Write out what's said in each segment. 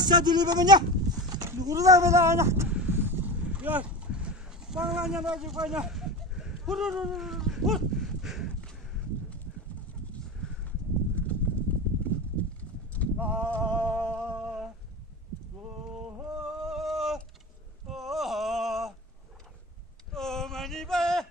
Yaşa dili babanya. Nurular bela anak. Ya. Banglanya lagi banyak. Hur hur hur hur. hur. Ah. 아니바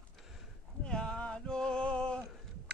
야노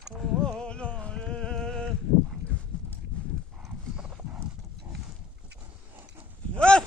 오노에. 야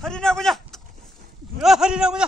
하리나 보자. 야 하리나 보자.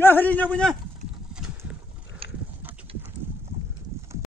야 하리나